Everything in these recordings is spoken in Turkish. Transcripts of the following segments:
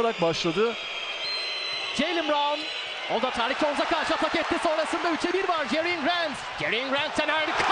olarak başladı. Jalen Brown. O da Tarık Jones'a karşı atak etti. Sonrasında 3'e 1 var. Jerry Grant. Jerry Grant'ten harika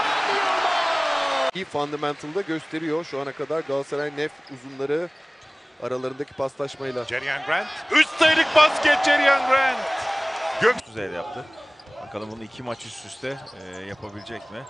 bir iyi fundamental'da gösteriyor şu ana kadar Galatasaray Nef uzunları aralarındaki paslaşmayla. Jerian Grant. 3 sayılık basket Jerian Grant. Gök düzeyde yaptı. Bakalım bunu iki maç üst üste e, yapabilecek mi?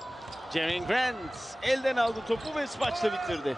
Jaren Grant elden aldı topu ve smaçla bitirdi.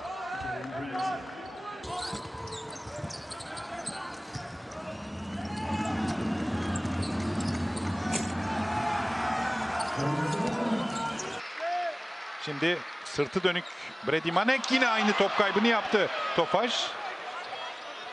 Şimdi sırtı dönük Brady Manek yine aynı top kaybını yaptı. Tofaş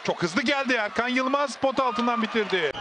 çok hızlı geldi. Erkan Yılmaz pot altından bitirdi.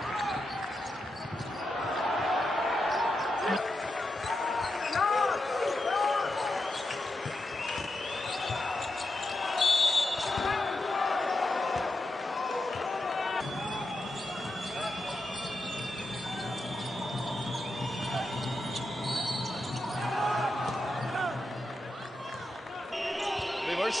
Rivers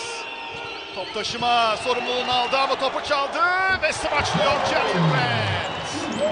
top taşıma sorumluluğunu aldı ama topu çaldı ve smaçlıyor Jerry Grant.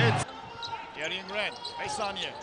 Evet. Jerry Grant 5 saniye.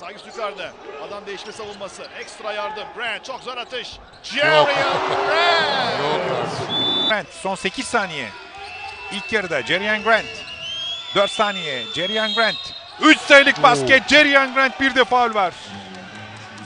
Saygıs yukarıda. Adam değişme savunması. Ekstra yardım. Grant çok zor atış. Jerry Grant. Grant son 8 saniye. İlk yarıda Jerian Grant. 4 saniye Jerian Grant. 3 sayılık basket Jerian Grant bir de faul var.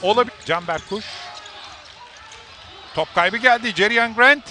Olabilir. Can Berkuş. Top kaybı geldi Jerian Grant.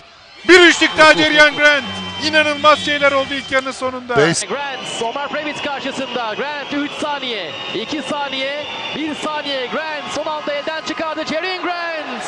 Bir üçlük daha Jerian Grant. İnanılmaz şeyler oldu ilk yarının sonunda. Grant. Omar Previc karşısında. Grant 3 saniye. 2 saniye. 1 saniye. Grant son anda elden çıkardı. Jerry Grant.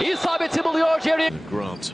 İsabeti buluyor Jerry. Grant.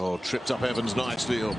Oh, tripped up Evans Knightsfield.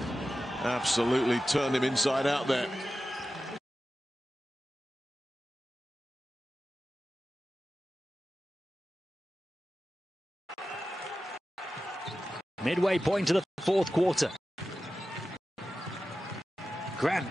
Absolutely turned him inside out there. Midway point to the fourth quarter. Grant.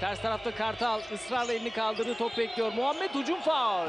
Ters tarafta Kartal ısrarla elini kaldırdı. Top bekliyor. Muhammed Ucum faul.